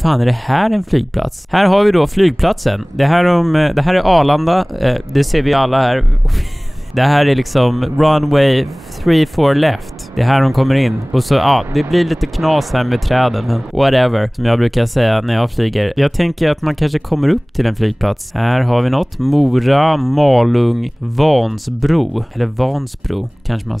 fan är det här en flygplats? Här har vi då flygplatsen. Det här, om, eh, det här är Arlanda. Eh, det ser vi alla här. Det här är liksom runway 3-4 left. Det är här de kommer in. Och så, ja, det blir lite knas här med träden, men whatever, som jag brukar säga när jag flyger. Jag tänker att man kanske kommer upp till en flygplats. Här har vi något. Mora, Malung, Vansbro. Eller Vansbro, kanske man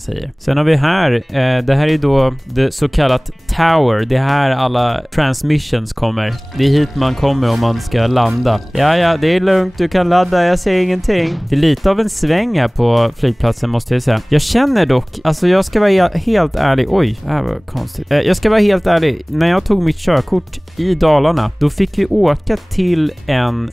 säger. Sen har vi här, eh, det här är då det så kallat Tower. Det är här alla transmissions kommer. Det är hit man kommer om man ska landa. Ja, ja, det är lugnt. Du kan ladda. Jag säger ingenting. Det är lite av en sväng här på flygplatsen, måste jag säga. Jag känner dock, alltså jag ska vara e- helt ärlig. Oj, det här var konstigt. Eh, jag ska vara helt ärlig. När jag tog mitt körkort i Dalarna, då fick vi åka till en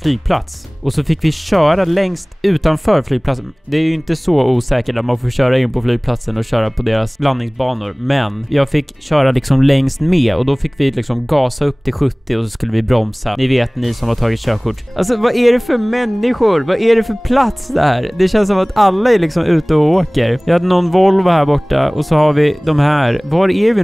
flygplats och så fick vi köra längst utanför flygplatsen. Det är ju inte så osäkert att man får köra in på flygplatsen och köra på deras landningsbanor, men jag fick köra liksom längst med och då fick vi liksom gasa upp till 70 och så skulle vi bromsa. Ni vet, ni som har tagit körkort. Alltså, vad är det för människor? Vad är det för plats där? Det känns som att alla är liksom ute och åker. Jag hade någon Volvo här borta och så har vi de här. Var är vi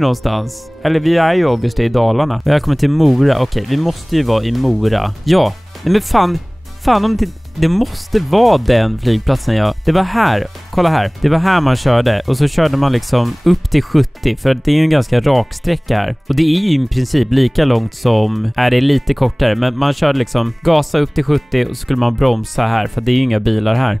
någonstans? Eller vi är ju obviously i Dalarna. Välkommen till Mora. Okej, vi måste ju vara i Mora. Ja. Nej men fan, Fan om det, det måste vara den flygplatsen jag... Det var här. Kolla här. Det var här man körde och så körde man liksom upp till 70 för det är ju en ganska rak sträcka här. Och det är ju i princip lika långt som... Är det är lite kortare, men man körde liksom gasa upp till 70 och så skulle man bromsa här för det är ju inga bilar här.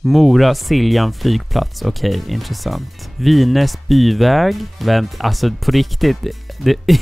Mora Siljan flygplats. Okej, okay, intressant. Vines byväg. Vänt, alltså på riktigt. Det,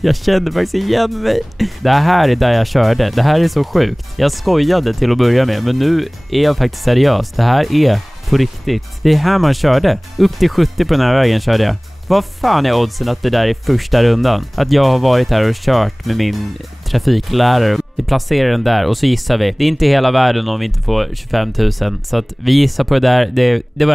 Jag kände faktiskt igen mig. Det här är där jag körde. Det här är så sjukt. Jag skojade till att börja med, men nu är jag faktiskt seriös. Det här är på riktigt. Det är här man körde. Upp till 70 på den här vägen körde jag. Vad fan är oddsen att det där är första rundan? Att jag har varit här och kört med min trafiklärare. Vi placerar den där och så gissar vi. Det är inte hela världen om vi inte får 25 000. Så att vi gissar på det där. Det, det var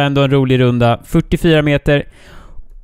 ändå en rolig runda. 44 meter.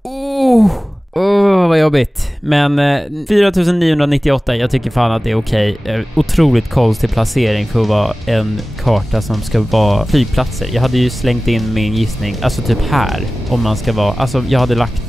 Oh! Åh, oh, vad jobbigt. Men eh, 4998, jag tycker fan att det är okej. Okay. Eh, otroligt konstig placering för att vara en karta som ska vara flygplatser. Jag hade ju slängt in min gissning, alltså typ här, om man ska vara... Alltså, jag hade lagt